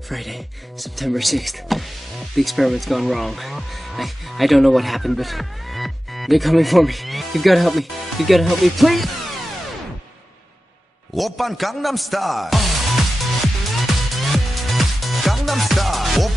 Friday, September 6th. The experiment's gone wrong. I, I don't know what happened, but they're coming for me. You've got to help me. You've got to help me, please! Oppan Gangnam Style. Gangnam Style. Op,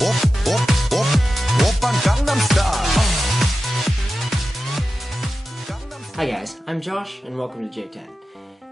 op, op, op. Gangnam Style. Hi guys, I'm Josh and welcome to J10.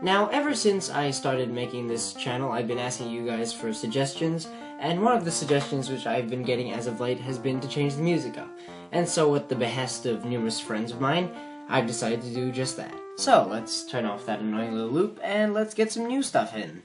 Now, ever since I started making this channel, I've been asking you guys for suggestions, and one of the suggestions which I've been getting as of late has been to change the music up. And so, at the behest of numerous friends of mine, I've decided to do just that. So, let's turn off that annoying little loop, and let's get some new stuff in.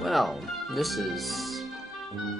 Well, this is...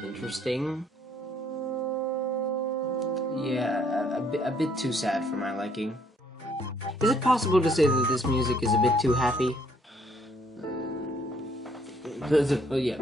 interesting. Yeah, a, a, bit, a bit too sad for my liking. Is it possible to say that this music is a bit too happy? Oh yeah,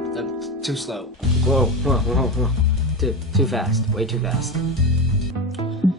too slow. Whoa, whoa, whoa, whoa. Too, too fast. Way too fast.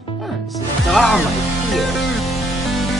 Ah, this is, oh my ears!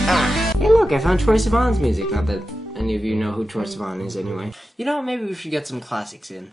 Ah, hey look, I found Troye Sivan's music. Not that any of you know who Troye Sivan is anyway. You know, maybe we should get some classics in.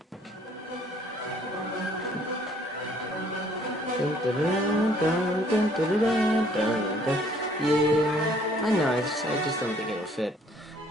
Yeah, I know, I just, I just don't think it'll fit.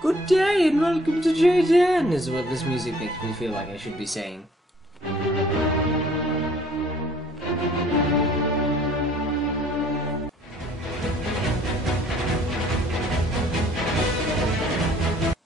Good day and welcome to J10 is what this music makes me feel like I should be saying.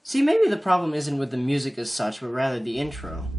See, maybe the problem isn't with the music as such, but rather the intro.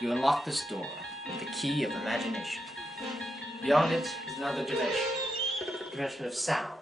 You unlock this door with the key of imagination. Beyond it is another dimension. A dimension of sound.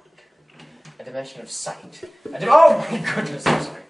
A dimension of sight. A oh my goodness, I'm sorry.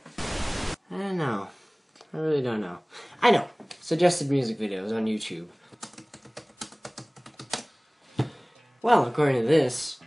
I don't know. I really don't know. I know. Suggested music videos on YouTube. Well, according to this,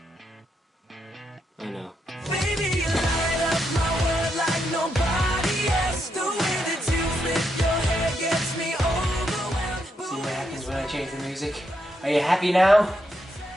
when I change the music? Are you happy now?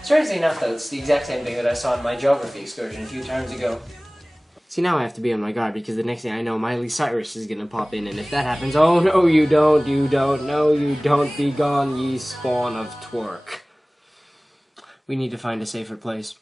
Strangely enough, though, it's the exact same thing that I saw in my geography excursion a few times ago. See, now I have to be on my guard because the next thing I know, Miley Cyrus is gonna pop in, and if that happens, oh no, you don't, you don't, no, you don't, be gone, ye spawn of twerk. We need to find a safer place.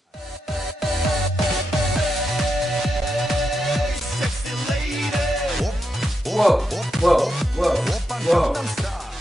Whoa, whoa, whoa, whoa,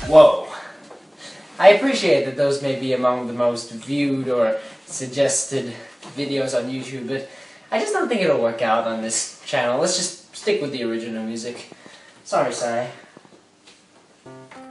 whoa. I appreciate that those may be among the most viewed or suggested videos on YouTube, but I just don't think it'll work out on this channel. Let's just stick with the original music. Sorry, Psy.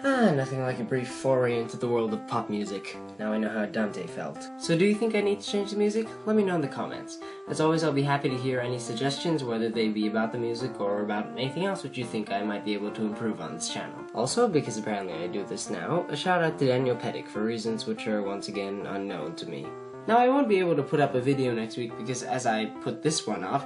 Ah, nothing like a brief foray into the world of pop music. Now I know how Dante felt. So do you think I need to change the music? Let me know in the comments. As always, I'll be happy to hear any suggestions, whether they be about the music or about anything else which you think I might be able to improve on this channel. Also, because apparently I do this now, a shout out to Daniel Pettick for reasons which are once again unknown to me. Now, I won't be able to put up a video next week because as I put this one off,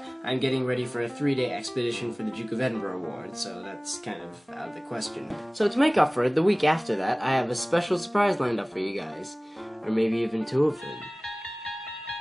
I'm getting ready for a three-day expedition for the Duke of Edinburgh Award, so that's kind of out of the question. So to make up for it, the week after that, I have a special surprise lined up for you guys. Or maybe even two of them.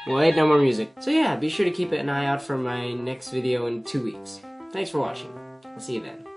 Wait, no more music. So yeah, be sure to keep an eye out for my next video in two weeks. Thanks for watching. I'll see you then.